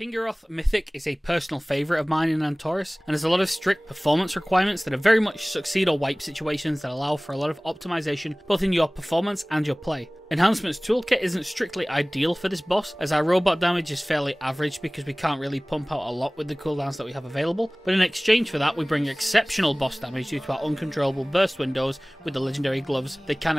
Kingaroth Mythic is a personal favourite of mine in Antorus, and has a lot of strict performance requirements that are very much succeed or wipe situations that allow for a lot of optimization both in your performance and your play. Enhancements Toolkit isn't strictly ideal for this boss, as our robot damage is fairly average because we can't really pump out a lot with the cooldowns that we have available, but in exchange for that we bring exceptional boss damage due to our uncontrollable burst windows with the legendary gloves that can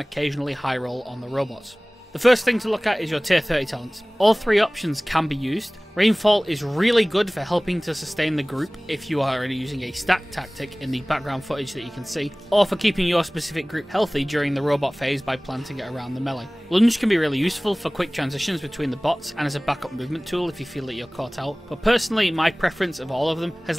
occasionally high roll on the robots. The first thing to look at is your tier 30 talents. All three options can be used, Rainfall is really good for helping to sustain the group if you are using a stack tactic in the background footage that you can see, or for keeping your specific group healthy during the robot phase by planting it around the melee. Lunge can be really useful for quick transitions between the bots and as a backup movement tool if you feel that you're caught out, but personally my preference of all of them has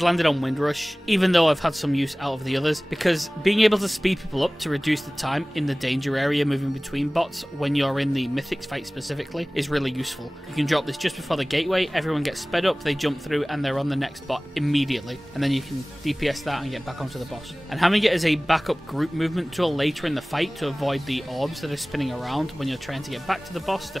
landed on Windrush, even though I've had some use out of the others, because being able to speed people up to reduce the time in the danger area moving between bots when you're in the Mythics fight specifically is really useful. You can drop this just before the gateway, everyone gets sped up, they jump through, and they're on the next bot immediately. And then you can DPS that and get back onto the boss. And having it as a backup group movement tool later in the fight to avoid the orbs that are spinning around when you're trying to get back to the boss to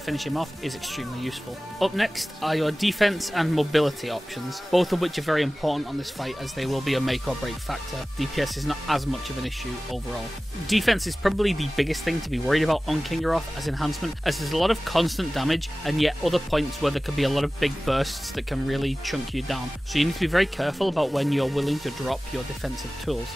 finish him off is extremely useful. Up next are your defense and mobility options, both of which are very important on this fight as they will be a make or break factor. DPS is not as much of an issue overall. Defense is probably the biggest thing to be worried about on Kingaroth as enhancement, as there's a lot of constant damage and yet other points where there could be a lot of big bursts that can really chunk you down. So you need to be very careful about when you're willing to drop your defensive tools.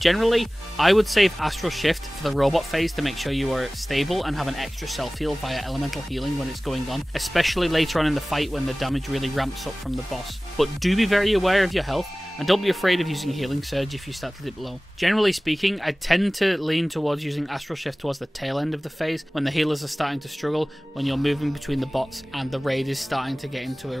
Generally, I would save Astral Shift for the robot phase to make sure you are stable and have an extra self heal via elemental healing when it's going on, especially later on in the fight when the damage really ramps up from the boss. But do be very aware of your health and don't be afraid of using Healing Surge if you start to dip low. Generally speaking, I tend to lean towards using Astral Shift towards the tail end of the phase, when the healers are starting to struggle, when you're moving between the bots, and the raid is starting to get into a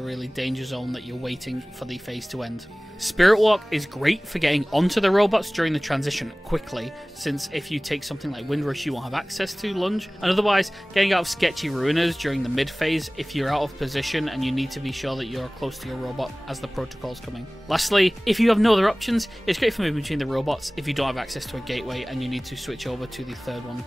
really danger zone that you're waiting for the phase to end. Spirit Walk is great for getting onto the robots during the transition quickly, since if you take something like Windrush, you won't have access to Lunge, and otherwise, getting out of sketchy ruiners during the mid phase if you're out of position and you need to be sure that you're close to your robot as the protocol's coming. Lastly, if you have no other options, it's great for moving between the robots if you don't have access to a gateway and you need to switch over to the third one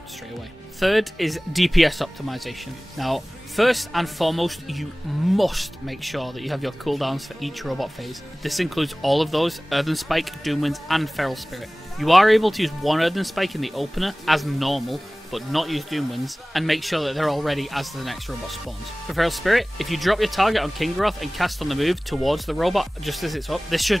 straight away. Third is DPS optimization. Now, First and foremost, you must make sure that you have your cooldowns for each robot phase. This includes all of those, Earthen Spike, Doomwinds, and Feral Spirit. You are able to use one Earthen Spike in the opener as normal, but not use Doomwinds, and make sure that they're all ready as the next robot spawns. For Feral Spirit, if you drop your target on Kingaroth and cast on the move towards the robot just as it's up, this should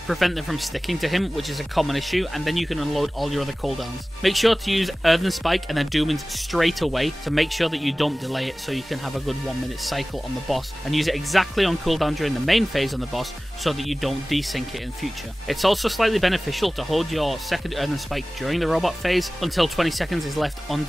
prevent them from sticking to him, which is a common issue, and then you can unload all your other cooldowns. Make sure to use Earthen Spike and then Doomwinds straight away to make sure that you don't delay it so you can have a good one minute cycle on the boss, and use it exactly on cooldown during the main phase on the boss so that you don't desync it in future. It's also slightly beneficial to hold your second Earthen Spike during the robot phase until 20 seconds is left on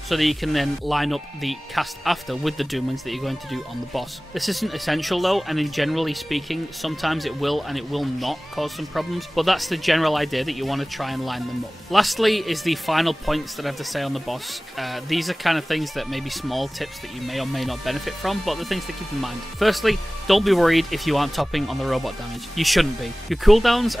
So that you can then line up the cast after with the Doomwinds that you're going to do on the boss. This isn't essential though, and in generally speaking, sometimes it will and it will not cause some problems, but that's the general idea that you want to try and line them up. Lastly is the final points that I have to say on the boss. Uh, these are kind of things that may be small tips that you may or may not benefit from, but the things to keep in mind. Firstly, don't be worried if you aren't topping on the robot damage. You shouldn't be. Your cooldowns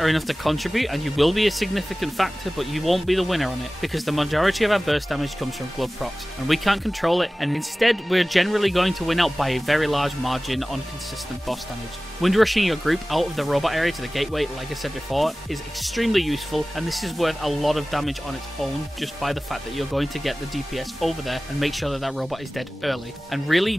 are enough to contribute and you will be a significant factor, but you won't be the winner on it because the majority of our burst damage comes from glove procs, and we can't control it, and instead we're generally going to win out by a very large margin on consistent boss damage. Windrushing your group out of the robot area to the gateway, like I said before, is extremely useful, and this is worth a lot of damage on its own just by the fact that you're going to get the DPS over there and make sure that that robot is dead early. And really,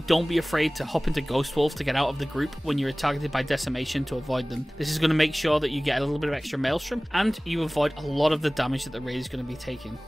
don't be afraid to hop into Ghost Wolf to get out of the group when you're targeted by Decimation to avoid them. This is going to make sure that you get a little bit of extra Maelstrom, and you avoid a lot of the damage that the raid is going to be taking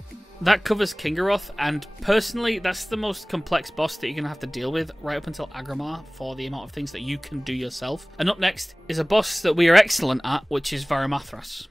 that covers Kingaroth, and personally, that's the most complex boss that you're going to have to deal with right up until Aggramar for the amount of things that you can do yourself. And up next is a boss that we are excellent at, which is Varimathras.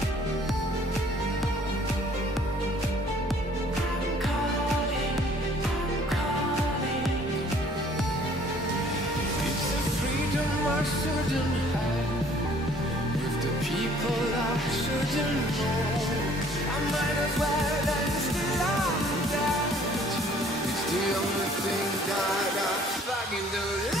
The only thing that I fucking do.